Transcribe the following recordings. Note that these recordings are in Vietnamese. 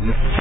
Mm-hmm.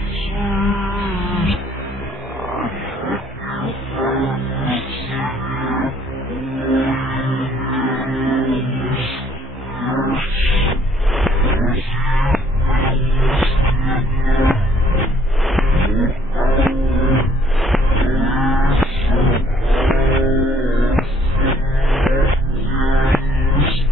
Yes.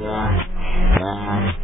rồi. Rồi.